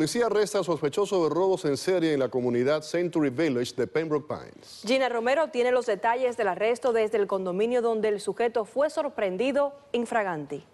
policía arresta a sospechoso de robos en serie en la comunidad Century Village de Pembroke Pines. Gina Romero tiene los detalles del arresto desde el condominio donde el sujeto fue sorprendido infraganti.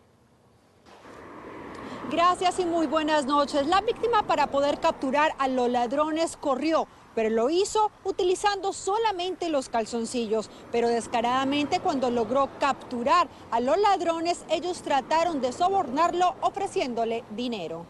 Gracias y muy buenas noches. La víctima para poder capturar a los ladrones corrió, pero lo hizo utilizando solamente los calzoncillos. Pero descaradamente cuando logró capturar a los ladrones, ellos trataron de sobornarlo ofreciéndole dinero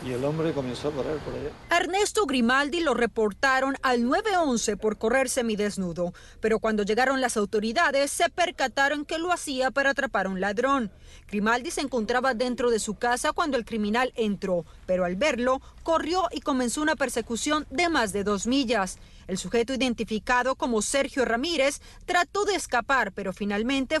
y el hombre comenzó a correr por allá. Ernesto Grimaldi lo reportaron al 911 por correr semidesnudo, pero cuando llegaron las autoridades se percataron que lo hacía para atrapar a un ladrón. Grimaldi se encontraba dentro de su casa cuando el criminal entró, pero al verlo corrió y comenzó una persecución de más de dos millas. El sujeto identificado como Sergio Ramírez trató de escapar, pero finalmente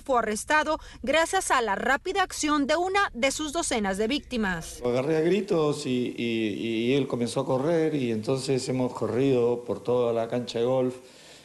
fue arrestado gracias a la rápida acción de una de sus docenas de víctimas. Lo agarré a gritos y, él comenzó a correr y entonces hemos corrido por toda la cancha de golf.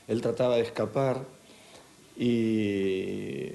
Él trataba de escapar y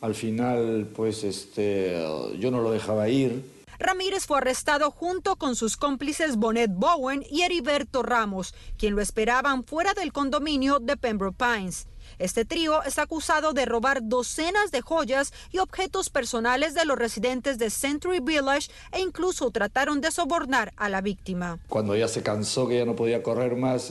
al final pues este, yo no lo dejaba ir. Ramírez fue arrestado junto con sus cómplices Bonet Bowen y Heriberto Ramos, quien lo esperaban fuera del condominio de Pembroke Pines. Este trío es acusado de robar docenas de joyas y objetos personales de los residentes de Century Village e incluso trataron de sobornar a la víctima. Cuando ya se cansó que ya no podía correr más,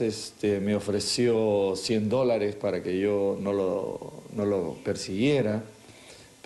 este, me ofreció 100 dólares para que yo no lo, no lo persiguiera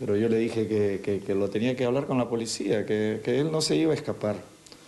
pero yo le dije que, lo tenía que hablar con la policía, que, él no se iba a escapar.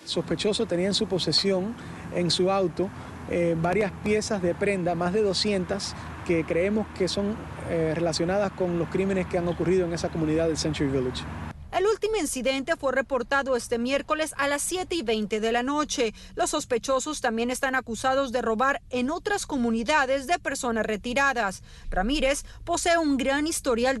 Sospechoso tenía en su posesión, en su auto, eh, varias piezas de prenda, más de 200, que creemos que son eh, relacionadas con los crímenes que han ocurrido en esa comunidad del Century Village. El último incidente fue reportado este miércoles a las 7 y 20 de la noche. Los sospechosos también están acusados de robar en otras comunidades de personas retiradas. Ramírez posee un gran historial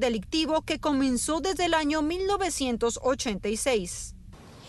delictivo que comenzó desde el año 1986.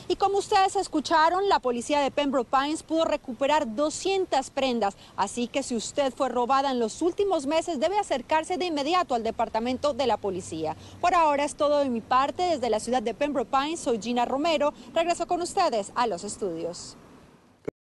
Y como ustedes escucharon, la policía de Pembroke Pines pudo recuperar 200 prendas, así que si usted fue robada en los últimos meses debe acercarse de inmediato al departamento de la policía. Por ahora es todo de mi parte, desde la ciudad de Pembroke Pines soy Gina Romero, regreso con ustedes a los estudios.